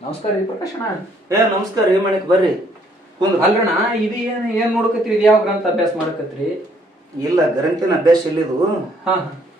ನಮಸ್ಕಾರ ರೀ ಪ್ರಕಾಶಣ ಏ ನಮಸ್ಕಾರ ರೀ ಮಾಡಕ್ ಬರ್ರಿ? ಕುಂದ್ರ. ಅಲ್ರಣ ಇದು ಏನ್ ಏನ್ ನೋಡಕತ್ರಿ ಇದು ಯಾವ ಗ್ರಂಥ ಅಭ್ಯಾಸ ಮಾಡಕತ್ರಿ ಇಲ್ಲ ಗ್ರಂಥಿನ ಅಭ್ಯಾಸ ಇಲ್ಲಿದು ಹಾ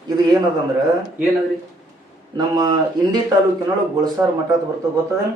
ಇದು ಏನದಂದ್ರ? ಏನದ್ರಿ? ನಮ್ಮ ಇಂಡಿ ತಾಲೂಕಿನೊಳಗೆ ಗುಳಸಾರ್ ಮಠ ಅಂತ ಬರ್ತದ ಗೊತ್ತದೇನು?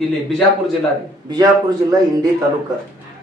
ಇಲ್ಲಿ ಬಿಜಾಪುರ ಜಿಲ್ಲಾ ರೀ. ಬಿಜಾಪುರ ಜಿಲ್ಲಾ ಇಂಡಿ ತಾಲೂಕ.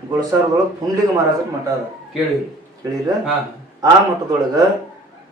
ಗುಳಸಾರದೊಳಗೆ ಪುಂಡ್ಲಿಗ ಮಹಾರಾಜರ ಮಠ ಅದ. ಕೇಳಿ ಕೇಳಿರ ಹಾ. ಆ ಮಠದೊಳಗ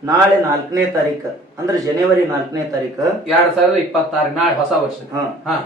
ನಾಳೆ ನಾಲ್ಕನೇ ತಾರೀಕು ಅಂದ್ರೆ ಜನವರಿ ನಾಲ್ಕನೇ ತಾರೀಕು ಎರಡ್ ಸಾವಿರದ ಇಪ್ಪತ್ತಾರು ನಾಳೆ ಹೊಸ ವರ್ಷ. ಹಾ. ಹಾ.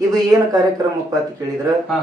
ಇದು ಏನು ಕಾರ್ಯಕ್ರಮಪ್ಪ ಅಂತ ಕೇಳಿದ್ರ? ಹಾ.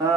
ಆ,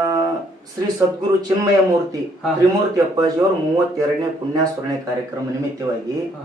ಶ್ರೀ ಸದ್ಗುರು ಚಿನ್ಮಯ ಮೂರ್ತಿ ಹಾ. ತ್ರಿಮೂರ್ತಿ ಅಪ್ಪಾಜಿಯವರು ಮೂವತ್ತೆರಡನೇ ಪುಣ್ಯಾಸ್ಮರಣೆ ಕಾರ್ಯಕ್ರಮ ನಿಮಿತ್ತವಾಗಿ ಹಾ.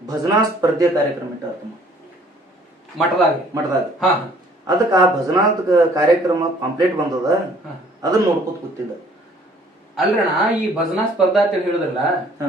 ಭಜನಾ ಸ್ಪರ್ಧೆ ಕಾರ್ಯಕ್ರಮ ಇಟ್ಟಾರ ತಮ್ಮ ಮಠದಾಗ? ಮಠದಾಗ. ಹಾ. ಅದಕ್ಕೆ ಆ ಭಜನಾ ಕಾರ್ಯಕ್ರಮ ಪಾಂಪ್ಲೇಟ್ ಬಂದದ. ಹಾ. ಅದನ್ನ ನೋಡ್ಕೊತ ಕೂತಿದ್ದ. ಅಲ್ರಣ ಈ ಭಜನಾ ಸ್ಪರ್ಧಾ ಅಂತ ಹೇಳಿದ್ರಲ್ಲ ಹ.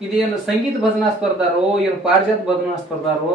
ಇದೇನು ಸಂಗೀತ ಭಜನಾ ಸ್ಪರ್ಧಾರೋ ಏನು ಪಾರಿಜಾತ ಭಜನಾ ಸ್ಪರ್ಧಾರೋ?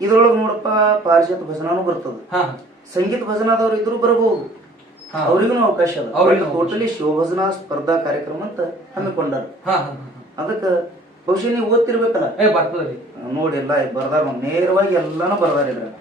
ಇದ್ರೊಳಗೆ ನೋಡಪ್ಪ ಪಾರಿಜಾತ ಭಜನಾನು ಬರ್ತದ. ಹಾ ಸಂಗೀತ ಭಜನಾದವ್ರು ಇದ್ರು ಬರಬಹುದು ಹಾ. ಅವ್ರಿಗೂ ಅವಕಾಶ ಅದ. ಅವ್ರಿಗೆ ಟೋಟಲಿ ಶಿವಭಜನಾ ಸ್ಪರ್ಧಾ ಕಾರ್ಯಕ್ರಮ ಅಂತ ಹಮ್ಮಿಕೊಂಡಾರ. ಅದಕ್ಕ ಬಹುಶಃ ನೀವು ಓದ್ತಿರ್ಬೇಕಲ್ಲ? ಏ ಬರ್ತದ್ರಿ ನೋಡಿಲ್ಲ ಬರ್ದಾರ. ನೇರವಾಗಿ ಎಲ್ಲಾನು ಬರ್ದಾರ ಇದ್ರಾಗ.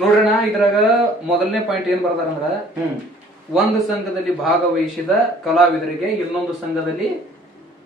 ನೋಡ್ರಣ ಇದ್ರಾಗ ಮೊದಲನೇ ಪಾಯಿಂಟ್ ಏನ್ ಬರ್ದಾರಂದ್ರ ಹ್ಮ್. ಒಂದು ಸಂಘದಲ್ಲಿ ಭಾಗವಹಿಸಿದ ಕಲಾವಿದರಿಗೆ ಇನ್ನೊಂದು ಸಂಘದಲ್ಲಿ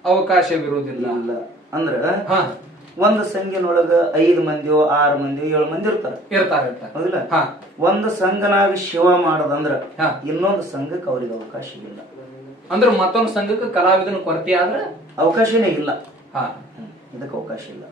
ಅವಕಾಶವಿರುವುದಿಲ್ಲ. ಇಲ್ಲ. ಅಂದ್ರ ಹಾ. ಒಂದು ಸಂಘಿನೊಳಗ ಐದು ಮಂದಿಯೋ ಆರ್ ಮಂದಿಯೋ ಏಳು ಮಂದಿ ಇರ್ತಾರ. ಇರ್ತಾರೆ ಇರ್ತಾರೆ. ಹೌದಿಲ್ಲ? ಹಾ. ಒಂದು ಸಂಘನಾಗ ಶಿವ ಮಾಡದಂದ್ರ ಹಾ. ಇನ್ನೊಂದು ಸಂಘಕ್ಕೆ ಅವ್ರಿಗೆ ಅವಕಾಶ ಇಲ್ಲ. ಅಂದ್ರೆ ಮತ್ತೊಂದು ಸಂಘಕ್ಕೆ ಕಲಾವಿದನ ಕೊರತೆ ಆದ್ರೆ? ಅವಕಾಶನೇ ಇಲ್ಲ. ಹಾ. ಹ್ಮ್. ಇದಕ್ಕೆ ಅವಕಾಶ ಇಲ್ಲ.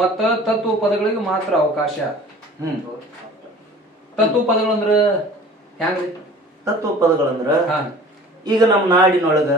ಮತ್ತ ತತ್ವ ಪದಗಳಿಗೆ ಮಾತ್ರ ಅವಕಾಶ. ಹ್ಮ್. ತತ್ವ ಪದಗಳಂದ್ರ ಹೆಂಗ್ರಿ? ತತ್ವ ಪದಗಳಂದ್ರ ಹಾ. ಈಗ ನಮ್ಮ ನಾಡಿನೊಳಗ.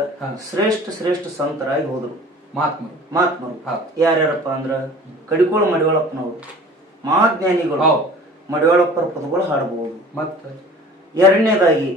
ಶ್ರೇಷ್ಠ ಶ್ರೇಷ್ಠ ಸಂತರಾಗಿ ಹೋದ್ರು. ಮಹಾತ್ಮರು. ಮಹಾತ್ಮರು. ಯಾರ್ಯಾರಪ್ಪ ಅಂದ್ರ ಕಡಿಕೋಳ ಮಡಿವಾಳಪ್ಪನವರು. ಮಹಾಜ್ಞಾನಿಗಳು. ಮಡಿವಾಳಪ್ಪರ ಪದಗಳು ಹಾಡಬಹುದು ಮತ್ತ? ಎರಡನೇದಾಗಿ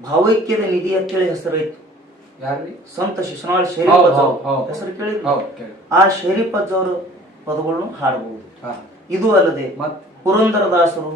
ಭಾವೈಕ್ಯದ ನಿಧಿ ಅಂತೇಳಿ ಹೆಸರೈತು ಯಾರ್ರಿ? ಸಂತ ಶಿಶುನಾಳ ಶೇರಿ ಶರೀಫ್. ಹೆಸರು ಕೇಳಿ ಆ ಶರೀಫ್ ಅವರ ಪದಗಳನ್ನು ಹಾಡಬಹುದು ಇದು ಅಲ್ಲದೆ ಪುರಂದರದಾಸರು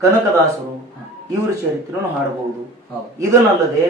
ಕನಕದಾಸರು ಇವರ ಚರಿತ್ರೆಯನ್ನು ಹಾಡಬಹುದು ಹೌದ್. ಇದನ್ನಲ್ಲದೆ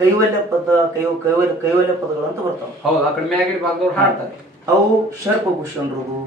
ಕೈವಲ್ಯ ಪದ ಕೈ ಕೈವಲ್ಯ ಕೈವಲ್ಯ ಅಂತ ಬರ್ತಾವ. ಹೌದು ಆ ಕಡೆ ಮ್ಯಾಗಿನ ಭಾಗದವ್ರು ಹಾಡ್ತಾರೆ. ಅವು ಶರ್ಪಭೂಷಣರದು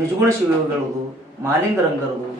ನಿಜಗುಣ ಶಿವಗಳದು ಮಾಲಿಂಗ ರಂಗರದು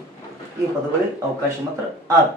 ಈ ಪದಗಳಿಗೆ ಅವಕಾಶ ಮಾತ್ರ ಆದ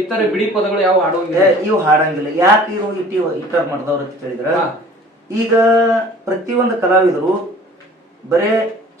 ಇತರ ಬಿಡಿ ಪದಗಳು ಯಾವ ಹಾಡೋಂಗಿಲ್ಲ. ಇವು ಹಾಡಂಗಿಲ್ಲ. ಯಾಕೆ ಇರೋ ಇಟ್ಟಿ ಇತರ ಮಾಡ್ದವ್ರ ಅಂತ ಕೇಳಿದ್ರ. ಈಗ ಪ್ರತಿಯೊಂದು ಕಲಾವಿದರು ಬರೇ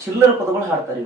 ಚಿಲ್ಲರ ಪದಗಳು ಹಾಡ್ತಾರೆ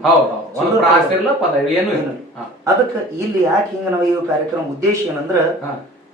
ಅದಕ್ಕೆ ಇಲ್ಲಿ ಯಾಕೆ ಹಿಂಗ ನಾವು ಈ ಕಾರ್ಯಕ್ರಮ ಉದ್ದೇಶ ಏನಂದ್ರ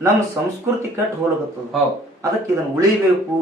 ನಮ್ಮ ಸಂಸ್ಕೃತಿ ಕೆಟ್ಟು ಹೋಲಕತ್ತದ ಅದಕ್ಕೆ ಇದನ್ನು ಉಳಿಬೇಕು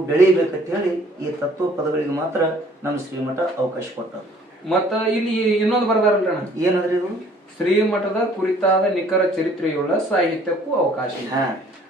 ಅಂತ ಹೇಳಿ ಈ ತತ್ವ ಪದಗಳಿಗೆ ಮಾತ್ರ ನಮ್ಮ ಶ್ರೀಮಠ ಅವಕಾಶ ಕೊಟ್ಟರು ಮತ್ತ ಇಲ್ಲಿ ಇನ್ನೊಂದು ಬರ್ದಾರಲ್ಲ ಏನಂದ್ರೆ ಇದು? ಶ್ರೀಮಠದ ಕುರಿತಾದ ನಿಖರ ಚರಿತ್ರೆಯುಳ್ಳ ಸಾಹಿತ್ಯಕ್ಕೂ ಅವಕಾಶ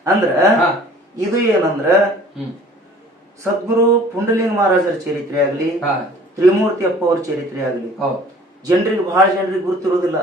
ಅಂದ್ರ ಇದು ಏನಂದ್ರ ಸದ್ಗುರು ಪುಂಡಲಿಂಗ ಮಹಾರಾಜರ ಚರಿತ್ರೆ ಆಗ್ಲಿ ತ್ರಿಮೂರ್ತಿ ಅಪ್ಪ ಅವ್ರ ಚರಿತ್ರೆ ಆಗ್ಲಿ. ಜನರಿಗೆ ಬಹಳ ಜನರಿಗೆ ಗುರುತಿರೋದಿಲ್ಲ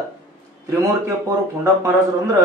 ತ್ರಿಮೂರ್ತಿ ಅಪ್ಪ ಅವರು ಪುಂಡಪ್ಪ ಮಹಾರಾಜರು ಅಂದ್ರ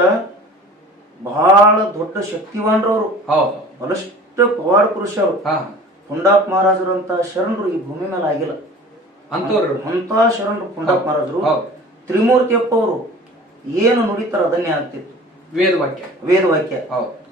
ಬಹಳ ದೊಡ್ಡ ಶಕ್ತಿವಾನ್ರವರು. ಹೌದು. ಬಲಿಷ್ಠ ಪವಾಡ ಪುರುಷ ಅವರು ಪುಂಡಾಪ್ ಮಹಾರಾಜರು ಅಂತ ಶರಣರು ಈ ಭೂಮಿ ಮೇಲೆ ಆಗಿಲ್ಲ. ಅಂತವ್ರು ಅಂತ ಶರಣರು ಪುಂಡಾಪ್ ಮಹಾರಾಜರು. ತ್ರಿಮೂರ್ತಿಯಪ್ಪ ಅವರು ಏನು ನುಡಿತಾರ ಅದನ್ನೇ ಆಗ್ತಿತ್ತು. ವೇದವಾಕ್ಯ. ವೇದವಾಕ್ಯ.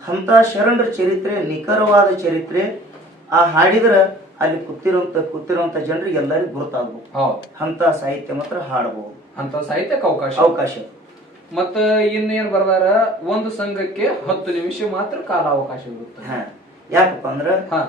ಅಂತ ಶರಣರ ಚರಿತ್ರೆ ನಿಖರವಾದ ಚರಿತ್ರೆ ಆ ಹಾಡಿದ್ರ ಅಲ್ಲಿ ಕೂತಿರುವಂತ ಕೂತಿರುವಂತ ಜನರಿಗೆ ಎಲ್ಲರಿಗೂ ಗುರುತಾಗಬಹುದು ಹೌದು. ಅಂತ ಸಾಹಿತ್ಯ ಮಾತ್ರ ಹಾಡಬಹುದು ಅಂತ ಸಾಹಿತ್ಯಕ್ಕೆ ಅವಕಾಶ. ಅವಕಾಶ. ಮತ್ತ ಇನ್ನೇನ್ ಬರ್ದಾರ? ಒಂದು ಸಂಘಕ್ಕೆ ಹತ್ತು ನಿಮಿಷ ಮಾತ್ರ ಕಾಲಾವಕಾಶ ಇರುತ್ತೆ ಹಾ. ಯಾಕಪ್ಪ ಅಂದ್ರ ಹಾ.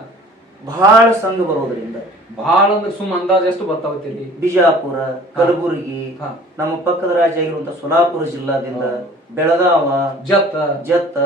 ಬಹಳ ಸಂಘ ಬರೋದ್ರಿಂದ ಬಹಳ ಅಂದ್ರೆ ಸುಮ್ ಅಂದಾಜ್ ಎಷ್ಟು ಬರ್ತಾವತ್ತೀರಿ ಬಿಜಾಪುರ ಕಲಬುರಗಿ ಹಾ. ನಮ್ಮ ಪಕ್ಕದ ರಾಜ್ಯ ಆಗಿರುವಂತ ಸೋಲಾಪುರ ಜಿಲ್ಲಾದಿಂದ ಬೆಳಗಾವ ಜತ್ತ. ಜತ್ತ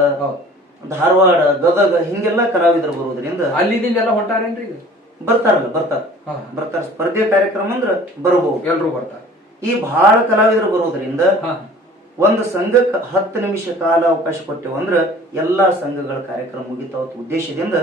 ಧಾರವಾಡ ಗದಗ ಹಿಂಗೆಲ್ಲ ಕಲಾವಿದರು ಬರೋದ್ರಿಂದ ಅಲ್ಲಿದಿಂದ ಎಲ್ಲ ಹೊಂಟಾರೇನ್ರಿ ಬರ್ತಾರಲ್ಲ ಬರ್ತಾರ. ಹಾ. ಬರ್ತಾರ. ಸ್ಪರ್ಧೆ ಕಾರ್ಯಕ್ರಮ ಅಂದ್ರ ಬರಬಹುದು ಎಲ್ರು ಬರ್ತಾರ. ಈ ಬಹಳ ಕಲಾವಿದರು ಬರೋದ್ರಿಂದ ಹಾ. ಒಂದು ಸಂಘಕ್ಕೆ ಹತ್ತು ನಿಮಿಷ ಕಾಲ ಅವಕಾಶ ಕೊಟ್ಟೆವು ಅಂದ್ರೆ ಎಲ್ಲಾ ಸಂಘಗಳ ಕಾರ್ಯಕ್ರಮ ಮುಗಿತಾವ ಉದ್ದೇಶದಿಂದ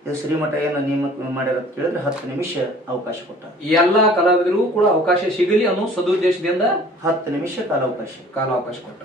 ಇದು ಶ್ರೀಮಠ ಏನು ನೇಮಕ ಮಾಡ್ಯಾರ ಅಂತ ಕೇಳಿದ್ರೆ ಹತ್ತು ನಿಮಿಷ ಅವಕಾಶ ಕೊಟ್ಟ ಎಲ್ಲಾ ಕಲಾವಿದರು ಕೂಡ ಅವಕಾಶ ಸಿಗಲಿ ಅನ್ನೋ ಸದುದ್ದೇಶದಿಂದ ಹತ್ತು ನಿಮಿಷ ಕಾಲಾವಕಾಶ ಕಾಲಾವಕಾಶ ಕೊಟ್ಟ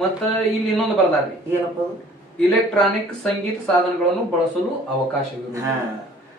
ಮತ್ತ ಇಲ್ಲಿ ಇನ್ನೊಂದು ಬರ್ದಾರ್ರಿ ಏನಪ್ಪ ಇಲೆಕ್ಟ್ರಾನಿಕ್ ಸಂಗೀತ ಸಾಧನಗಳನ್ನು ಬಳಸಲು ಅವಕಾಶವಿದೆ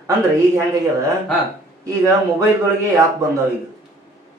ಅಂದ್ರೆ ಈಗ ಹೆಂಗಾಗ್ಯದ ಈಗ ಈಗ ಮೊಬೈಲ್ದೊಳಗೆ ಆಪ್ ಬಂದಾವ ಈಗ.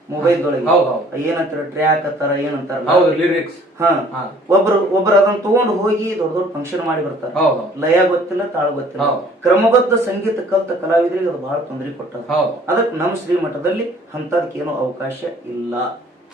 ಮೊಬೈಲ್ದೊಳಗೆ. ಹೌದ್ ಹೌದ್. ಏನಂತಾರ ಟ್ರ್ಯಾಕ್ ಅಂತಾರ ಏನಂತಾರ ಹೌದು ಲಿರಿಕ್ಸ್. ಹಾ. ಹಾ. ಒಬ್ರು ಒಬ್ರು ಅದನ್ನ ತಗೊಂಡು ಹೋಗಿ ದೊಡ್ಡ ದೊಡ್ಡ ಫಂಕ್ಷನ್ ಮಾಡಿ ಬರ್ತಾರ. ಹೌದು ಲಯ ಗೊತ್ತಿಲ್ಲ ತಾಳ ಗೊತ್ತಿಲ್ಲ. ಹೌದು. ಕ್ರಮಬದ್ಧ ಸಂಗೀತ ಕಲ್ತ ಕಲಾವಿದರಿಗೆ ಅದು ಬಹಳ ತೊಂದರೆ ಕೊಟ್ಟದ ಹೌದು. ಅದಕ್ಕೆ ನಮ್ಮ ಶ್ರೀಮಠದಲ್ಲಿ ಅಂತದಕ್ಕೇನು ಅವಕಾಶ ಇಲ್ಲ.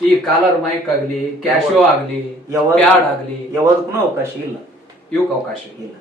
ಈ ಕಾಲರ್ ಮೈಕ್ ಆಗ್ಲಿ ಕ್ಯಾಶೋ ಆಗ್ಲಿ ಯಾವಾಗ ಪ್ಯಾಡ್ ಆಗ್ಲಿ ಯಾವ್ದಕ್ಕೂ ಅವಕಾಶ ಇಲ್ಲ. ಇವಕ್ ಅವಕಾಶ ಇಲ್ಲ. ಇಲ್ಲ.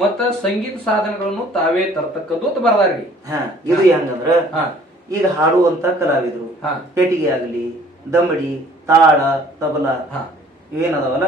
ಮತ್ತ ಸಂಗೀತ ಸಾಧನಗಳನ್ನು ತಾವೇ ತರ್ತಕ್ಕದ್ದು ಅಂತ ಬರ್ದಾರ್ರಿ. ಹಾ ಇದು ಹೆಂಗಂದ್ರ ಹಾ. ಈಗ ಹಾಡುವಂತ ಕಲಾವಿದರು ಪೆಟ್ಟಿಗೆ ಆಗಲಿ ದಮಡಿ ತಾಳ ತಬಲ ಹಾ. ಇವೇನದಾವಲ್ಲ.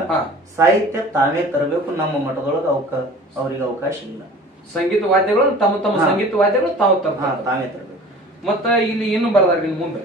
ಸಾಹಿತ್ಯ ತಾವೇ ತರಬೇಕು ನಮ್ಮ ಮಠದೊಳಗ ಅವಕ ಅವ್ರಿಗೆ ಅವಕಾಶ ಇಲ್ಲ. ಸಂಗೀತ ವಾದ್ಯಗಳು ತಮ್ಮ ತಮ್ಮ ಸಂಗೀತ ವಾದ್ಯಗಳು ತಾವು ತಾವೇ ತರಬೇಕು. ಮತ್ತ ಇಲ್ಲಿ ಏನು ಬರದಾರ ಇಲ್ಲಿ ಮುಂದೆ.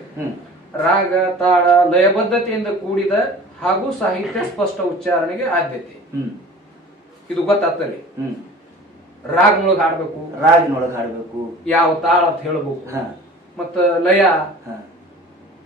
ರಾಗ ತಾಳ ಲಯಬದ್ಧತೆಯಿಂದ ಕೂಡಿದ ಹಾಗೂ ಸಾಹಿತ್ಯ ಸ್ಪಷ್ಟ ಉಚ್ಚಾರಣೆಗೆ ಆದ್ಯತೆ. ಇದು ಗೊತ್ತಾಗ್ತದೆ. ರಾಗನೊಳಗೆ ಹಾಡ್ಬೇಕು. ರಾಗಿನೊಳಗೆ ಹಾಡ್ಬೇಕು. ಯಾವ ತಾಳ ಅಂತ ಹೇಳ್ಬೇಕು. ಹಾ. ಮತ್ತ ಲಯ. ಹಾ.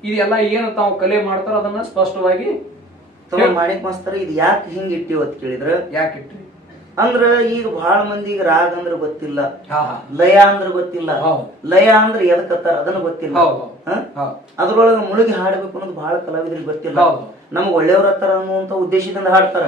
ಇದೆಲ್ಲ ಏನು ತಾವು ಕಲೆ ಮಾಡ್ತಾರ ಅದನ್ನ ಸ್ಪಷ್ಟವಾಗಿ ಮಾಣಿಕ್ ಮಾಸ್ತರ ಇದು ಯಾಕೆ ಹಿಂಗ್ ಇಟ್ಟಿವ್ ಅಂತ ಕೇಳಿದ್ರ? ಇಟ್ಟಿ ಅಂದ್ರ ಈಗ ಬಹಳ ಮಂದಿಗೆ ರಾಗ ಅಂದ್ರ ಗೊತ್ತಿಲ್ಲ. ಲಯ ಅಂದ್ರ ಗೊತ್ತಿಲ್ಲ. ಲಯ ಅಂದ್ರ ಎದಕ್ಕತ್ತಾರ ಅದನ್ನ ಗೊತ್ತಿಲ್ಲ. ಅದ್ರೊಳಗ ಮುಳುಗಿ ಹಾಡಬೇಕು ಅನ್ನೋದು ಬಹಳ ಕಲಾವಿದರಿಗೆ ಗೊತ್ತಿಲ್ಲ. ನಮ್ಗೆ ಒಳ್ಳೆಯವ್ರ ಹತ್ತಾರ ಅನ್ನುವಂತ ಉದ್ದೇಶದಿಂದ ಹಾಡ್ತಾರ.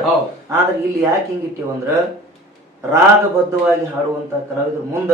ಆದ್ರೆ ಇಲ್ಲಿ ಯಾಕೆ ಹಿಂಗ್ ಇಟ್ಟಿವಂದ್ರ ರಾಗಬದ್ಧವಾಗಿ ಹಾಡುವಂತ ಕಲಾವಿದ್ರ ಮುಂದ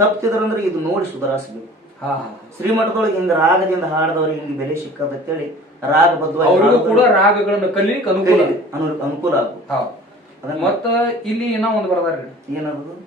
ತಪ್ತಿದ್ರಂದ್ರೆ ಇದು ನೋಡಿ ಸುಧಾರಿಸ್ಬೇಕು. ಹಾ ಹಾ. ಶ್ರೀಮಠದೊಳಗೆ ಹಿಂದ ರಾಗದಿಂದ ಹಾಡದವ್ರಿಗೆ ಹಿಂಗ ಬೆಲೆ ಸಿಕ್ಕದ ಅಂತೇಳಿ ರಾಗ ಅವ್ರಿಗೂ ಕೂಡ ರಾಗಗಳನ್ನು ಕಲಿಯಕ್ಕೆ ಅನುಕೂಲ ಅನು- ಅನುಕೂಲ ಆಗು ಹೌದು. ಅದನ್ನ- ಮತ್ತ ಇಲ್ಲಿ ಏನೋ ಒಂದು ಬರ್ದಾರ್ರಿ. ಏನದು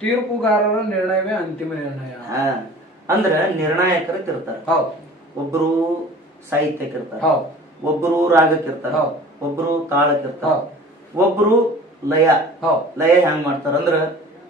ತೀರ್ಪುಗಾರರ ನಿರ್ಣಯವೇ ಅಂತಿಮ ನಿರ್ಣಯ. ಹಾ. ಅಂದ್ರ ನಿರ್ಣಾಯಕರು ಇರ್ತಾರ ಹೌದು. ಒಬ್ರು ಸಾಹಿತ್ಯಕ್ಕಿರ್ತಾರ. ಹೌದು. ಒಬ್ರು ರಾಗಕ್ಕಿರ್ತಾರ. ಹೌದು. ಒಬ್ರು ತಾಳಕ್ಕಿರ್ತಾರ. ಹೌದು. ಒಬ್ರು ಲಯ. ಹೌದು. ಲಯ ಹೆಂಗ್ ಮಾಡ್ತಾರ? ಅಂದ್ರ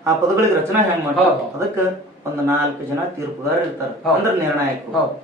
ಆ ಪದಗಳಿಗೆ ರಚನಾ ಹೆಂಗ್ ಮಾಡ್ತಾರೆ? ಹೌದು. ಅದಕ್ಕ ಒಂದ್ ನಾಲ್ಕು ಜನ ತೀರ್ಪುಗಾರ ಇರ್ತಾರೆ. ಹೌದು. ಅಂದ್ರ ನಿರ್ಣಾಯಕರು ಹೌದು.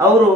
ಅವರು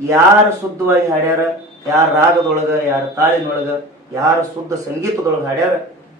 ಯಾರ ಶುದ್ಧವಾಗಿ ಹಾಡ್ಯಾರ ಯಾರ ರಾಗದೊಳಗ ಯಾರ ತಾಳಿನೊಳಗ ಯಾರ ಶುದ್ಧ ಸಂಗೀತದೊಳಗ ಹಾಡ್ಯಾರ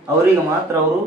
ಅವರಿಗೆ ಮಾತ್ರ ಅವರು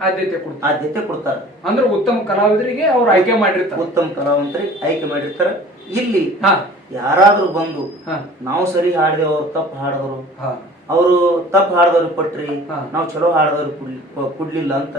ಆದ್ಯತೆ ಕೊಡ್ತಾರೆ. ಆದ್ಯತೆ ಕೊಡ್ತಾರೆ. ಅಂದ್ರೆ ಉತ್ತಮ ಕಲಾವಿದರಿಗೆ ಅವ್ರು ಆಯ್ಕೆ ಮಾಡಿರ್ತಾರೆ. ಉತ್ತಮ ಕಲಾವಂತರಿಗೆ ಆಯ್ಕೆ ಮಾಡಿರ್ತಾರೆ. ಇಲ್ಲಿ ಹಾ. ಯಾರಾದ್ರೂ ಬಂದು ಹಾ. ನಾವು ಸರಿ ಹಾಡಿದೆ ಅವ್ರು ತಪ್ಪು ಹಾಡಿದ್ರು ಹಾ. ಅವರು ತಪ್ಪು ಹಾಡದವ್ರಿಗೆ ಕೊಟ್ರಿ. ನಾವು ಚಲೋ ಹಾಡದವ್ರಿಗೆ ಕೊಡ್ಲಿ- ಕೊಡ್ಲಿಲ್ಲ ಅಂತ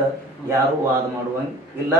ಯಾರು ವಾದ ಮಾಡುವಂಗ ಇಲ್ಲ.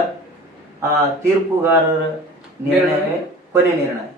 ಆ ತೀರ್ಪುಗಾರರ ನಿರ್ಣಯವೇ ಕೊನೆ ನಿರ್ಣಯ.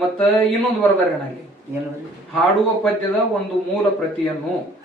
ಮತ್ತ ಇನ್ನೊಂದು ಬರ್ದಾರೆ ಅಲ್ಲಿ ಏನು ಹಾಡುವ ಪದ್ಯದ ಒಂದು ಮೂಲ ಪ್ರತಿಯನ್ನು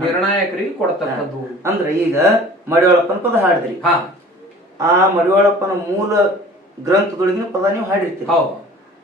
ನಿರ್ಣಾಯಕರಿಗೆ ಕೊಡತಕ್ಕದ್ದು. ಅಂದ್ರೆ ಈಗ ಮಡಿವಾಳಪ್ಪನ ಪದ ಹಾಡಿದ್ರಿ. ಹಾ. ಆ ಮಡಿವಾಳಪ್ಪನ ಮೂಲ ಗ್ರಂಥದೊಳಗಿನ ಪದ ನೀವು ಹಾಡಿರ್ತೀರಿ.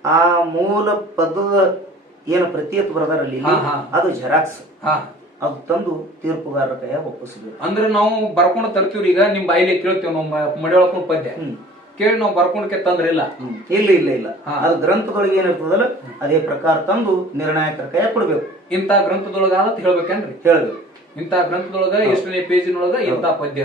ಆ ಮೂಲ ಪದದ ಏನು ಪ್ರತಿ ಬ್ರದರ್ ಹಾ. ಅದು ಜೆರಾಕ್ಸ್. ಹಾ. ಅದು ತಂದು ತೀರ್ಪುಗಾರರ ಕೈಯ ಒಪ್ಪಿಸಬೇಕು. ಅಂದ್ರೆ ನಾವು ಬರ್ಕೊಂಡು ತರ್ತೀವ್ರಿ ಈಗ ನಿಮ್ ಬಾಯಿಲೆ ಕೇಳ್ತೇವೆ ನಾವು ಮಡಿಯೊಳಕೊಂಡ್ ಪದ್ಯ. ಹ್ಮ್. ಕೇಳಿ ನಾವು ಬರ್ಕೊಂಡಕ್ಕೆ ತಂದ್ರಿಲ್ಲ ಇಲ್ಲ? ಇಲ್ಲ ಇಲ್ಲ ಇಲ್ಲ. ಅದು ಗ್ರಂಥದೊಳಗೆ ಏನಿರ್ತದಲ್ಲ ಅದೇ ಪ್ರಕಾರ ತಂದು ನಿರ್ಣಾಯಕರ ಕೈಯ ಕೊಡ್ಬೇಕು. ಇಂತ ಗ್ರಂಥದೊಳಗ ಅಂತ ಹೇಳ್ಬೇಕೇನ್ರಿ? ಹೇಳ್ಬೇಕು. ಇಂತ ಗ್ರಂಥದೊಳಗ ಎಷ್ಟನೇ ಪೇಜಿನೊಳಗ ಇಂತ ಪದ್ಯ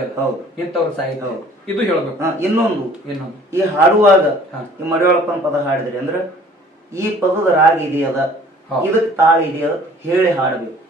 ಹೌದು. ಇಂಥವ್ರ ಸಾಹಿತ್ಯ. ಇದು ಹೇಳ್ಬೇಕು. ಹಾ, ಇನ್ನೊಂದು. ಇನ್ನೊಂದು. ಈ ಹಾಡುವಾಗ ಈ ಮಡಿವಾಳಪ್ಪನ ಪದ ಹಾಡಿದ್ರಿ ಅಂದ್ರೆ ಈ ಪದದ ರಾಗ ಇದೆಯದ. ಇದಕ್ ತಾಳ ಇದೆಯೋ ಹೇಳಿ ಹಾಡಬೇಕು.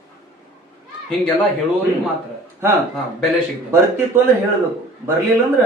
ಹಿಂಗೆಲ್ಲ ಹೇಳೋದು ಮಾತ್ರ. ಹಾ. ಬೆಲೆ ಸಿಗ್ತದೆ. ಬರ್ತಿತ್ತು ಅಂದ್ರೆ ಹೇಳಬೇಕು. ಬರ್ಲಿಲ್ಲ ಅಂದ್ರ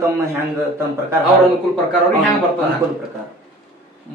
ತಮ್ಮ ಹೆಂಗ ತಮ್ಮ ಪ್ರಕಾರ ಅವ್ರ ಅನುಕೂಲ ಪ್ರಕಾರ ಅವ್ರಿಗೆ ಹೆಂಗ್ ಅನುಕೂಲ ಪ್ರಕಾರ.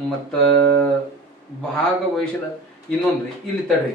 ಮತ್ತ ಭಾಗವಹಿಸಿದ ಇನ್ನೊಂದ್ರಿ ಇಲ್ಲಿ ತಡ್ರಿ.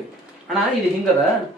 ಅಣ್ಣ ಇದು ಹಿಂಗದ?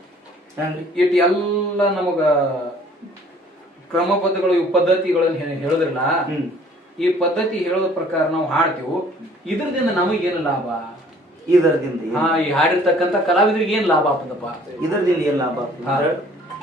ಇಟ್ ಎಲ್ಲ ನಮಗ ಕ್ರಮಬದ್ಧಗಳು ಇವು ಪದ್ಧತಿಗಳನ್ನ ಹೇಳಿದ್ರಲ್ಲ. ಈ ಪದ್ಧತಿ ಹೇಳೋದ ಪ್ರಕಾರ ನಾವು ಹಾಡ್ತೀವಿ. ಇದ್ರದಿಂದ ನಮಗೇನು ಲಾಭ? ಇದರದಿಂದ ಹಾ ಈ ಹಾಡಿರ್ತಕ್ಕಂಥ ಕಲಾವಿದರಿಗೆ ಏನ್ ಲಾಭ ಆಗ್ತದಪ್ಪ? ಇದರದಿಂದ ಏನ್ ಲಾಭ ಆಗ್ತದೆ?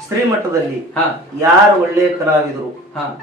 ಶ್ರೀಮಠದಲ್ಲಿ ಹಾ. ಯಾರು ಒಳ್ಳೆಯ ಕಲಾವಿದರು? ಹಾ.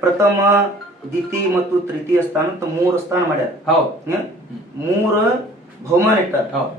ಪ್ರಥಮ ದ್ವಿತೀಯ ಮತ್ತು ತೃತೀಯ ಸ್ಥಾನ ಅಂತ ಮೂರು ಸ್ಥಾನ ಮಾಡ್ಯಾರ. ಹೌದು? ಮೂರ ಬಹುಮಾನ ಇಟ್ಟಾರ. ಹೌದು.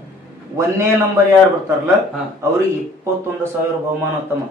ಒಂದನೇ ನಂಬರ್ ಯಾರು ಬರ್ತಾರಲ್ಲ ಹಾ. ಅವ್ರಿಗೆ ಇಪ್ಪತ್ತೊಂದು ಸಾವಿರ ಬಹುಮಾನ ತಮ್ಮ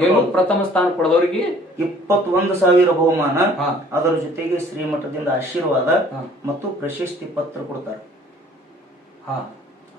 ಏನು? ಪ್ರಥಮ ಸ್ಥಾನ ಪಡೆದವರಿಗೆ ಇಪ್ಪತ್ತೊಂದು ಸಾವಿರ ಬಹುಮಾನ. ಹಾ. ಅದರ ಜೊತೆಗೆ ಶ್ರೀಮಠದಿಂದ ಆಶೀರ್ವಾದ ಹಾ. ಮತ್ತು ಪ್ರಶಸ್ತಿ ಪತ್ರ ಕೊಡ್ತಾರೆ.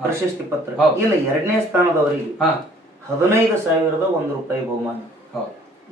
ಪ್ರಶಸ್ತಿ ಪತ್ರ. ಇಲ್ಲ ಎರಡನೇ ಸ್ಥಾನದವರಿಗೆ. ಹಾ. ಹದಿನೈದು ಸಾವಿರದ ಒಂದು ರೂಪಾಯಿ ಬಹುಮಾನ.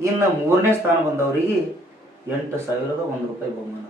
ಇನ್ನ ಮೂರನೇ ಸ್ಥಾನ ಬಂದವರಿಗೆ ಎಂಟು ಸಾವಿರದ ಒಂದು ರೂಪಾಯಿ ಬಹುಮಾನ.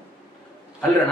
ಅಲ್ರಣ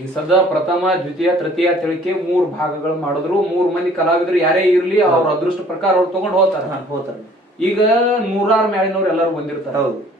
ಈ ಸದಾ ಪ್ರಥಮ ದ್ವಿತೀಯ ತೃತೀಯ ತಿಳಿಕೆ ಮೂರ್ ಭಾಗಗಳು ಮಾಡಿದ್ರು. ಮೂರ್ ಮಂದಿ ಕಲಾವಿದರು. ಯಾರೇ ಇರ್ಲಿ ಅವ್ರ ಅದೃಷ್ಟ ಪ್ರಕಾರ ಅವ್ರು ತಗೊಂಡ್ ಹೋಗ್ತಾರ. ಹೋತಾರ ಹೋತಾರೆ ಈಗ ನೂರಾರು ಮ್ಯಾಲಿನವ್ರು ಎಲ್ಲಾರು ಬಂದಿರ್ತಾರ. ಹೌದು.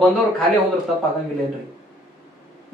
ಬಂದವ್ರು ಖಾಲಿ ಹೋದ್ರ ತಪ್ಪ ಆಗಂಗಿಲ್ಲ ಏನ್ರಿ?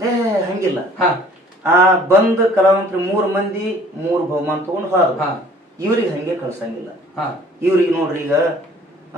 ಏ ಹಂಗಿಲ್ಲ. ಹಾ. ಆ ಬಂದ ಕಲಾವಂತರು ಮೂರು ಮಂದಿ ಮೂರು ಬಹುಮಾನ ತಗೊಂಡು ಹೋದ್ರು ಇವ್ರಿಗೆ ಹಂಗೆ ಕಳ್ಸಂಗಿಲ್ಲ. ಇವ್ರಿಗೆ ನೋಡ್ರಿ ಈಗ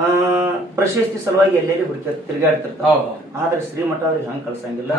ಆ ಪ್ರಶಸ್ತಿ ಸಲುವಾಗಿ ಎಲ್ಲೆಲ್ಲಿ ಹುಡುಕ ತಿರುಗಾಡ್ತಿರ್ತಾರೆ. ಹೌದು ಆದ್ರೆ ಶ್ರೀಮಠ ಅವ್ರಿಗೆ ಹಂಗೆ ಕಳ್ಸಂಗಿಲ್ಲ.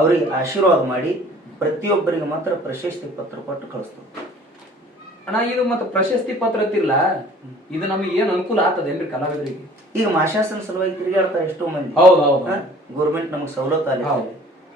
ಅವ್ರಿಗೆ ಆಶೀರ್ವಾದ ಮಾಡಿ ಪ್ರತಿಯೊಬ್ಬರಿಗೆ ಮಾತ್ರ ಪ್ರಶಸ್ತಿ ಪತ್ರ ಕೊಟ್ಟು ಕಳಿಸ್ತಾರೆ. ಅಣ್ಣ ಇದು ಮತ್ತೆ ಪ್ರಶಸ್ತಿ ಪತ್ರ ಅಂತಿಲ್ಲ. ಇದು ನಮಗೆ ಏನ್ ಅನುಕೂಲ ಆಗ್ತದೇನ್ರಿ ಕಲಾವಿದರಿಗೆ? ಈಗ ಮಾಶಾಸನ ಸಲುವಾಗಿ ತಿರುಗಾಡ್ತಾರೆ ಎಷ್ಟೋ ಮಂದಿ. ಹೌದು ಹೌದು ಗೌರ್ಮೆಂಟ್ ನಮಗೆ ಸವಲತ್ತು ಹೌದು. ಆಗಿದೆ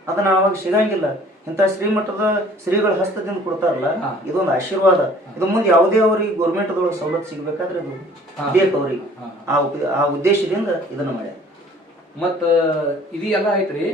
ಅದನ್ನ ಅವಾಗ ಸಿಗಂಗಿಲ್ಲ. ಇಂಥ ಶ್ರೀಮಠದ ಶ್ರೀಗಳ ಹಸ್ತದಿಂದ ಕೊಡ್ತಾರಲ್ಲ ಇದೊಂದು ಆಶೀರ್ವಾದ. ಇದು ಮುಂದೆ ಯಾವುದೇ ಅವ್ರಿಗೆ ಗೌರ್ಮೆಂಟ್ದೊಳಗೆ ಸವಲತ್ತು ಸಿಗ್ಬೇಕಾದ್ರೆ ಇದು. ಬೇಕು ಅವ್ರಿಗೆ. ಆ ಆ ಉದ್ದೇಶದಿಂದ ಇದನ್ನ ಮಾಡ್ಯಾರ. ಮತ್ತ ಇದು ಎಲ್ಲ ಐತ್ರಿ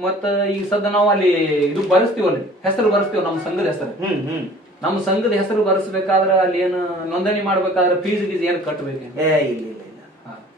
ಮತ್ತ ಈಗ ಸದ್ದ ನಾವು ಅಲ್ಲಿ ಇದು ಬರೆಸ್ತೀವಲ್ಲಿ ಹೆಸರು ಬರೆಸ್ತೀವಿ ನಮ್ಮ ಸಂಘದ ಹೆಸರು. ಹ್ಮ್ ಹ್ಮ್. ನಮ್ಮ ಸಂಘದ ಹೆಸರು ಬರೆಸ್ಬೇಕಾದ್ರ ಅಲ್ಲಿ ಏನು ನೋಂದಣಿ ಮಾಡ್ಬೇಕಾದ್ರೆ ಫೀಸ್ ಗೀಸ್ ಏನು ಕಟ್ಟಬೇಕು ಏ ಇಲ್ಲ ಇಲ್ಲ.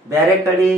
ಬ್ಯಾರೆ ಕಡೆ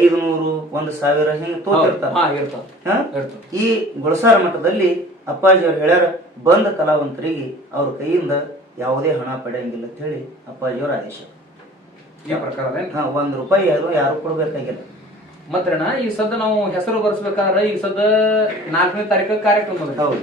ಐದು ನೂರು ಒಂದು ಸಾವಿರ ಹಿಂಗ ತೋತಿರ್ತಾರ. ಈ ಗುಳಸಾರ ಮಠದಲ್ಲಿ ಅಪ್ಪಾಜಿ ಅವ್ರು ಹೇಳ್ಯಾರ ಬಂದ ಕಲಾವಂತರಿಗೆ ಅವ್ರ ಕೈಯಿಂದ ಯಾವುದೇ ಹಣ ಪಡೆಯಂಗಿಲ್ಲ ಅಂತ ಹೇಳಿ ಅಪ್ಪಾಜಿಯವ್ರ ಆದೇಶ. ಈ ಪ್ರಕಾರ ಹಾ ಒಂದ್ ರೂಪಾಯಿ ಯಾರು ಯಾರು ಕೊಡ್ಬೇಕಾಗಿಲ್ಲ. ಮತ್ತಣ್ಣ ಈ ಸದ್ದ ನಾವು ಹೆಸರು ಬರ್ಸ್ಬೇಕಂದ್ರೆ ಈ ಸದ್ದ ನಾಲ್ಕನೇ ತಾರೀಕು ಕಾರ್ಯಕ್ರಮ. ಹೌದು.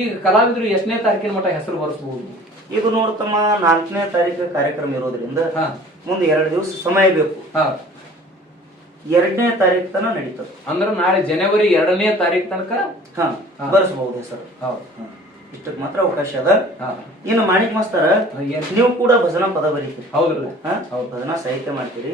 ಈಗ ಕಲಾವಿದರು ಎಷ್ಟನೇ ತಾರೀಕಿನ ಮಟ್ಟ ಹೆಸರು ಬರೆಸಬಹುದು ಇದು ನೋಡ್ತಮ್ಮ ನಾಲ್ಕನೇ ತಾರೀಕು ಕಾರ್ಯಕ್ರಮ ಇರೋದ್ರಿಂದ ಮುಂದೆ ಎರಡು ದಿವಸ ಸಮಯ ಬೇಕು. ಎರಡನೇ ತಾರೀಕು ತನಕ ನಡೀತದೆ. ಅಂದ್ರೆ ನಾಳೆ ಜನವರಿ ಎರಡನೇ ತಾರೀಕು ತನಕ? ಹಾ ಸರ್ ಬರೆಸಬಹುದು ಹಾ. ಇಷ್ಟಕ್ಕೆ ಮಾತ್ರ ಅವಕಾಶ ಅದ. ಹಾ. ಇನ್ನು ಮಾಣಿಕ್ ಮಾಸ್ತರ? ನೀವು ಕೂಡ ಭಜನಾ ಪದ ಬರೀತೀರಿ. ಹೌದ್ರಲ್ಲ ಹಾ? ಭಜನಾ ಸಾಹಿತ್ಯ ಮಾಡ್ತೀರಿ.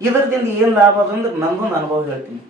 ಇದರದಿಂದ ಏನ್ ಲಾಭ ಅದಂದ್ರೆ ನಂದೊಂದು ಅನುಭವ ಹೇಳ್ತೀನಿ.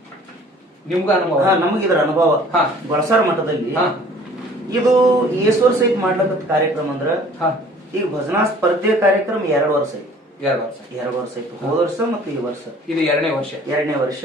ನಿಮ್ಗ ಅನುಭವ? ನಮಗಿದ್ರ ನಮಗೆ ಇದರ ಅನುಭವ. ಹಾ. ಬಳಸಾರ ಮಠದಲ್ಲಿ ಇದು ವರ್ಷ ಸಹಿತ ಮಾಡ್ಲಕತ್ ಕಾರ್ಯಕ್ರಮ ಅಂದ್ರ ಹಾ. ಈಗ ಭಜನಾ ಸ್ಪರ್ಧೆ ಕಾರ್ಯಕ್ರಮ ಎರಡು ವರ್ಷ ಐತಿ. ಎರಡು ವರ್ಷ ಎರಡು ವರ್ಷ ಐತಿ. ಹೋದ ವರ್ಷ ಮತ್ತು ಈ ವರ್ಷ. ಇದು ಎರಡನೇ ವರ್ಷ. ಎರಡನೇ ವರ್ಷ.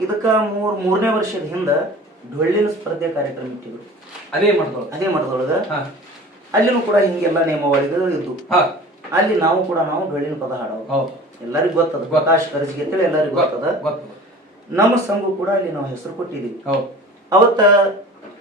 ಇದಕ್ಕ ಮೂರ್ ಮೂರನೇ ವರ್ಷದ ಹಿಂದ ಡೊಳ್ಳಿನ ಸ್ಪರ್ಧೆ ಕಾರ್ಯಕ್ರಮ ಇಟ್ಟಿದ್ರು. ಅದೇ ಮಾಡ್ತಾರೆ ಅದೇ ಮಠದೊಳಗ. ಹಾ. ಅಲ್ಲಿನೂ ಕೂಡ ಹಿಂಗೆಲ್ಲ ನಿಯಮಾವಳಿಗಳು ಇದ್ದು ಹಾ. ಅಲ್ಲಿ ನಾವು ಕೂಡ ನಾವು ಡೊಳ್ಳಿನ ಪದ ಹಾಡೋದು. ಎಲ್ಲರಿಗೂ ಗೊತ್ತದ. ಪ್ರಕಾಶ್ ಕರ್ಜಿಗೆ ಅಂತೇಳಿ ಎಲ್ಲರಿಗೂ ಗೊತ್ತದ. ಗೊತ್ತು. ನಮ್ಮ ಸಂಘ ಕೂಡ ಅಲ್ಲಿ ನಾವು ಹೆಸರು ಕೊಟ್ಟಿದ್ದೀವಿ ಅವತ್ತ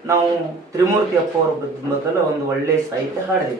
ನಾವು ತ್ರಿಮೂರ್ತಿ ಅಪ್ಪ ಅವರ ಬದಲ ಒಂದು ಒಳ್ಳೆ ಸಾಹಿತ್ಯ ಹಾಡಿದ್ವಿ.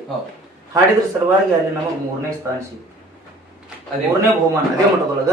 ಹಾಡಿದ್ರ ಸಲುವಾಗಿ ಅಲ್ಲಿ ನಮಗೆ ಮೂರನೇ ಸ್ಥಾನ ಸಿಕ್ತು ಮೂರನೇ ಬಹುಮಾನ ಅದೇ ಮಠದೊಳಗ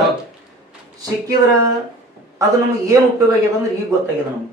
ಸಿಕ್ಕಿದ್ರ ಅದು ನಮಗೆ ಏನ್ ಉಪಯೋಗ ಆಗ್ಯದ ಅಂದ್ರೆ ಈಗ ಗೊತ್ತಾಗ್ಯದ ನಮ್ಗೆ.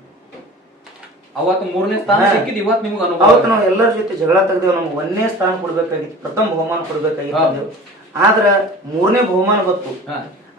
ಅವತ್ತು ಮೂರನೇ ಸ್ಥಾನ. ಸಿಕ್ಕಿದ್ ಇವತ್ತು ನಿಮ್ಗೆ ಅನುಭವ ಅವತ್ತು ನಾವು ಎಲ್ಲರ ಜೊತೆ ಜಗಳ ತೆಗ್ದೇವ್ ನಮ್ಗೆ ಒಂದನೇ ಸ್ಥಾನ ಕೊಡ್ಬೇಕಾಗಿತ್ತು ಪ್ರಥಮ ಬಹುಮಾನ ಕೊಡ್ಬೇಕಾಗಿತ್ತು. ಆದ್ರ ಮೂರನೇ ಬಹುಮಾನ ಗೊತ್ತು.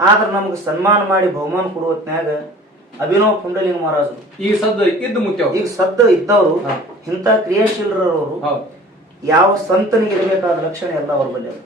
ಆದ್ರ ನಮ್ಗೆ ಸನ್ಮಾನ ಮಾಡಿ ಬಹುಮಾನ ಕೊಡುವತ್ನಾಗ ಅಭಿನವ ಪುಂಡಲಿಂಗ ಮಹಾರಾಜರು. ಈಗ ಸದ್ದು ಇದ್ದ ಮುಖ್ಯ ಈಗ ಸದ್ದು ಇದ್ದವರು ಇಂತ ಇಂಥ ಕ್ರಿಯಾಶೀಲರವರು ಯಾವ ಸಂತನಿಗೆ ಇರಬೇಕಾದ ಲಕ್ಷಣ ಎಲ್ಲ ಅವ್ರ ಬಲ್ಲಿ ಅವರು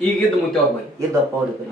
ಈಗ ಇದ್ದು ಮುತ್ಯ ಅವ್ರ ಬಳಿ. ಇದ್ದಪ್ಪ ಅವ್ರ ಬಳಿ.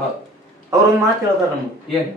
ಅವ್ರೊಂದು ಮಾತು ಹೇಳ್ತಾರ ನಮ್ಗೆ. ಏನ್?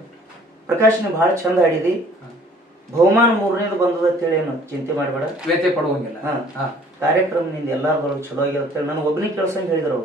ಪ್ರಕಾಶ್ ನೀವು ಬಹಳ ಚಂದ ಆಡಿದಿ. ಬಹುಮಾನ ಮೂರನೇದು ಬಂದದ ಅಂತೇಳಿ ಏನು ಚಿಂತೆ ಮಾಡಬೇಡ. ವ್ಯತ್ಯೆ ಪಡುವಂಗಿಲ್ಲ. ಕಾರ್ಯಕ್ರಮದಿಂದ ಹಾ. ಕಾರ್ಯಕ್ರಮ ನಿಂದ ಎಲ್ಲಾರ್ದೊಳಗೆ ಚಲೋ ಆಗಿರುತ್ತೆ ನನಗೆ ಕೆಲಸ ಕೆಲಸಂಗ್ ಹೇಳಿದ್ರು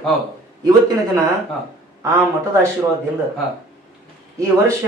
ಇವತ್ತಿನ ದಿನ ಆ ಮಠದ ಆಶೀರ್ವಾದದಿಂದ ಈ ವರ್ಷ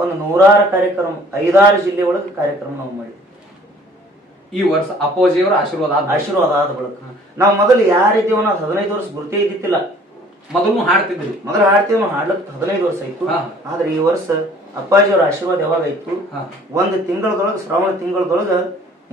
ಒಂದು ನೂರಾರು ಕಾರ್ಯಕ್ರಮ ಐದಾರು ಜಿಲ್ಲೆ ಒಳಗೆ ಕಾರ್ಯಕ್ರಮ ನಾವು ಮಾಡಿದ್ವಿ. ಈ ವರ್ಷ ಅಪ್ಪಾಜಿಯವರ ಆಶೀರ್ವಾದ ಆಶೀರ್ವಾದ ಆದ ಬಳಿಕ. ನಾವು ಮೊದಲು ಯಾರಿದ್ದೀವೋ ನಾವು ಹದಿನೈದು ವರ್ಷ ಗುರುತೇ ಇದ್ದಿತ್ತಿಲ್ಲ. ಮೊದಲು ಹಾಡ್ತಿದ್ವಿ ಮೊದಲು ಹಾಡ್ತೀವಿ ನಾವು ಹಾಡ್ಲಕ್ ಹದಿನೈದು ವರ್ಷ ಆಯ್ತು. ಆದ್ರೆ ಈ ವರ್ಷ ಅಪ್ಪಾಜಿಯವರ ಆಶೀರ್ವಾದ ಯಾವಾಗ ಆಯ್ತು? ಒಂದು ತಿಂಗಳದೊಳಗೆ ಶ್ರಾವಣ ತಿಂಗಳದೊಳಗ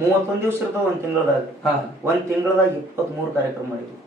ಮೂವತ್ತೊಂದು ದಿವಸ ಇರ್ತಾವ ಒಂದ್ ತಿಂಗಳದಾಗ. ಒಂದು ಒಂದ್ ತಿಂಗಳದಾಗ ಇಪ್ಪತ್ತ್ ಮೂರು ಕಾರ್ಯಕ್ರಮ ಮಾಡಿದ್ವಿ.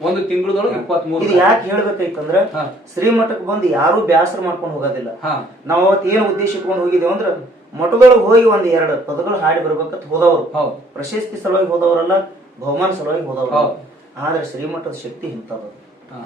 ಒಂದು ತಿಂಗಳದೊಳಗೆ ಇಪ್ಪತ್ತ್ ಮೂರು ಇದು ಯಾಕೆ ಹೇಳ್ಬೇಕಾಯ್ತಂದ್ರ ಹಾ. ಶ್ರೀಮಠಕ್ಕೆ ಬಂದು ಯಾರು ಬ್ಯಾಸರ ಮಾಡ್ಕೊಂಡು ಹೋಗೋದಿಲ್ಲ. ಹಾ. ನಾವು ಅವತ್ತು ಏನು ಉದ್ದೇಶ ಇಟ್ಕೊಂಡು ಹೋಗಿದ್ದೇವೆ ಅಂದ್ರ ಮಠದೊಳಗೆ ಹೋಗಿ ಒಂದ್ ಎರಡು ಪದಗಳು ಹಾಡಿ ಬರ್ಬೇಕಂತ ಹೋದವ್ರು. ಹೌದು. ಪ್ರಶಸ್ತಿ ಸಲುವಾಗಿ ಹೋದವರಲ್ಲ ಬಹುಮಾನ ಸಲುವಾಗಿ ಹೋದವರು. ಹೌದು. ಆದ್ರೆ ಶ್ರೀಮಠದ ಶಕ್ತಿ ಇಂಥದ್ದು. ಅಲ್ರಣ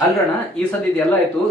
ಅಲ್ರಣ್ಣ ಈ ಸದ್ಯ ಇದೆಲ್ಲ ಆಯ್ತು.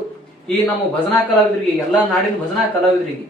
ಈ ನಮ್ಮ ಭಜನಾ ಕಲಾವಿದರಿಗೆ ಎಲ್ಲಾ ನಾಡಿನ ಭಜನಾ ಕಲಾವಿದರಿಗೆ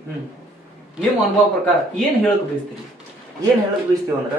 ನಿಮ್ಮ ಅನುಭವ ಪ್ರಕಾರ ಏನ್ ಹೇಳಕ್ ಬಯಸ್ತೀರಿ? ಏನ್ ಹೇಳಕ್ ಬಯಸ್ತೀವಿ ಅಂದ್ರ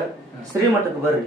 ಶ್ರೀಮಠಕ್ಕೆ ಬರ್ರಿ.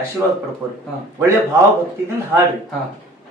ಆಶೀರ್ವಾದ ಪಡ್ಕೋರಿ. ಒಳ್ಳೆ ಭಾವಭಕ್ತಿದಿಂದ ಹಾಡ್ರಿ.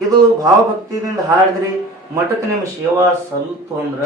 ಇದು ಭಾವಭಕ್ತಿದಿಂದ ಹಾಡಿದ್ರಿ ಮಠಕ್ಕೆ ನಿಮ್ಮ ಸೇವಾ ಸಲ್ತು ಅಂದ್ರ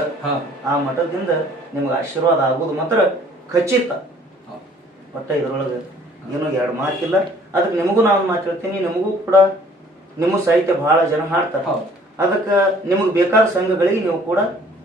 ಆ ಮಠದಿಂದ ನಿಮ್ಗೆ ಆಶೀರ್ವಾದ ಆಗೋದು ಮಾತ್ರ ಖಚಿತ. ಮತ್ತೆ ಒಟ್ಟ ಇದ್ರೊಳಗೆ ಏನೋ ಎರಡು ಮಾತಿಲ್ಲ. ಅದಕ್ಕೆ ನಿಮಗೂ ನಾನು ಮಾತಾಡ್ತೀನಿ ನಿಮಗೂ ಕೂಡ ನಿಮ್ಮ ಸಾಹಿತ್ಯ ಬಹಳ ಜನ ಹಾಡ್ತಾರೆ. ಅದಕ್ಕೆ ನಿಮಗೆ ಬೇಕಾದ ಸಂಘಗಳಿಗೆ ನೀವು ಕೂಡ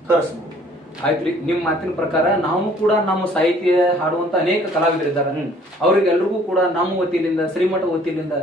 ಕರೆಸ್ಬೋದು ಆಯ್ತ್ರಿ. ನಿಮ್ಮ ಮಾತಿನ ಪ್ರಕಾರ ನಾವು ಕೂಡ ನಮ್ಮ ಸಾಹಿತ್ಯ ಹಾಡುವಂತ ಅನೇಕ ಕಲಾವಿದರಿದ್ದಾರೆ ಅವರಿಗೆ ಅವ್ರಿಗೆಲ್ರಿಗೂ ಕೂಡ ನಮ್ಮ ವತಿಯಿಂದ ಶ್ರೀಮಠ ವತಿಯಿಂದ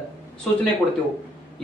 ಸೂಚನೆ ಕೊಡ್ತೇವೆ.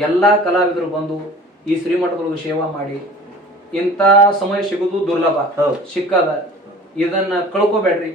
ಎಲ್ಲಾ ಕಲಾವಿದರು ಬಂದು ಈ ಶ್ರೀಮಠದೊಳಗೆ ಸೇವಾ ಮಾಡಿ ಇಂಥ ಸಮಯ ಸಿಗುದು ದುರ್ಲಭ. ಸಿಕ್ಕದ ಇದನ್ನ ಕಳ್ಕೋಬೇಡ್ರಿ.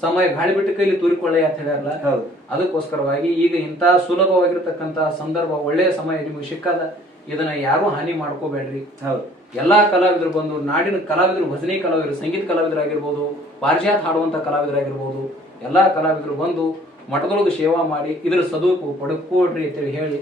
ಸಮಯ ಗಾಳಿ ಬಿಟ್ಟು ಕೈಲಿ ತೂರಿಕೊಳ್ಳಿ ಅಂತ ಹೇಳ್ಯಾರಲ್ಲ. ಹೌದು. ಅದಕ್ಕೋಸ್ಕರವಾಗಿ ಈಗ ಇಂಥ ಸುಲಭವಾಗಿರ್ತಕ್ಕಂಥ ಸಂದರ್ಭ ಒಳ್ಳೆಯ ಸಮಯ ನಿಮಗೆ ಸಿಕ್ಕದ ಇದನ್ನ ಯಾರು ಹಾನಿ ಮಾಡ್ಕೋಬೇಡ್ರಿ. ಹೌದು. ಎಲ್ಲಾ ಕಲಾವಿದರು ಬಂದು ನಾಡಿನ ಕಲಾವಿದರು ಭಜನೆ ಕಲಾವಿದರು ಸಂಗೀತ ಕಲಾವಿದರಾಗಿರ್ಬೋದು ಪಾರಿಜಾತ್ ಹಾಡುವಂತ ಕಲಾವಿದರಾಗಿರ್ಬೋದು ಎಲ್ಲಾ ಕಲಾವಿದರು ಬಂದು ಮಠದೊಳಗೆ ಸೇವಾ ಮಾಡಿ ಇದರ ಸದುಪಯೋಗ ಪಡ್ಕೊಡ್ರಿ ಅಂತೇಳಿ ಹೇಳಿ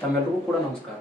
ತಮ್ಮೆಲ್ಲರಿಗೂ ಕೂಡ ನಮಸ್ಕಾರ.